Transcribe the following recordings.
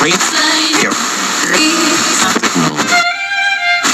Here.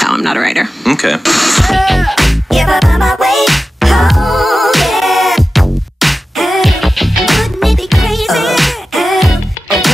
No, I'm not a writer. Okay. If I find my way home, yeah. Wouldn't it be crazy?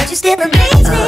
Would you still amaze me?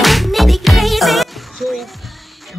Wouldn't it be crazy? So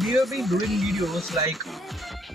we have been doing videos like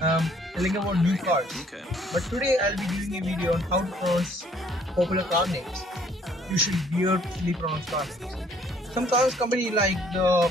um, telling about new cars, Okay. but today I'll be doing a video on how to pronounce popular car names. You should weirdly pronounce car names. Some cars company like the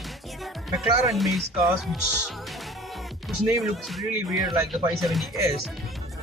McLaren makes cars which whose name looks really weird like the 570S,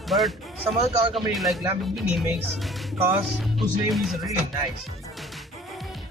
but some other car company like Lamborghini makes cars whose name is really nice.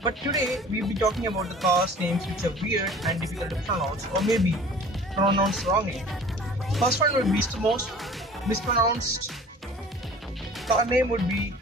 But today we'll be talking about the cars names which are weird and difficult to pronounce or maybe pronounced wrongly. First one would be the most mispronounced car name would be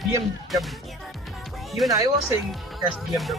BMW. Even I was saying it as BMW,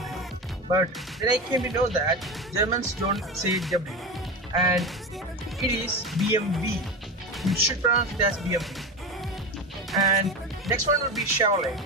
but then I came to know that Germans don't say W, and it is BMW. You should pronounce it as BMW. And next one would be Chevrolet.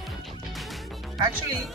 Actually,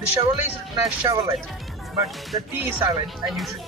the Chevrolet is written as Chevrolet, but the T is silent, and you should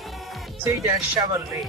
say it as Chevrolet.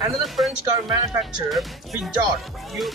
Another French car manufacturer, Peugeot, you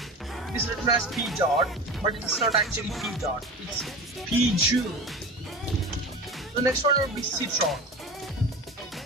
is written as Peugeot, but it's not actually Peugeot. It's Peugeot. The next one would be Citroen.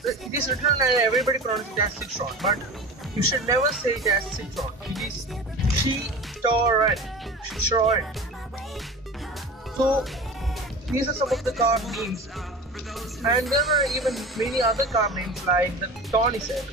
It is written and everybody pronounces it as Citroen, but you should never say it as Citroen. It is Citroen. Citroen. So these are some of the car names. And there are even many other car names like the Koenigsegg.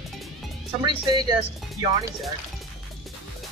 Somebody say it as Pionisek,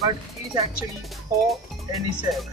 but it is actually Koenigsegg.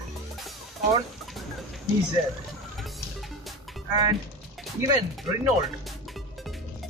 On Nizek. And even Renault.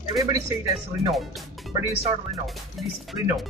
Everybody say it as Renault, but it is not Renault, it is Renault.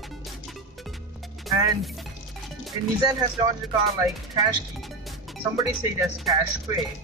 And, and Nissan has launched a car like Qashqai. Somebody say it as Qashqai,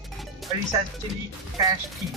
but it's actually Qashqai.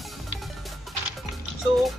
So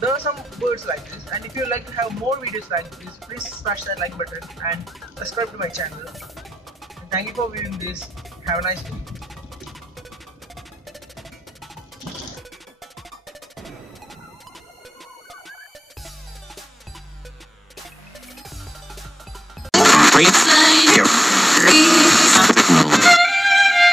there are some words like this and if you like to have more videos like this please smash that like button and subscribe to my channel and thank you for viewing this have a nice day Here.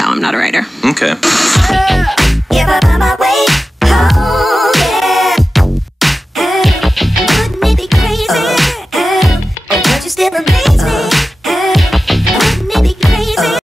No, I'm not a writer. Okay.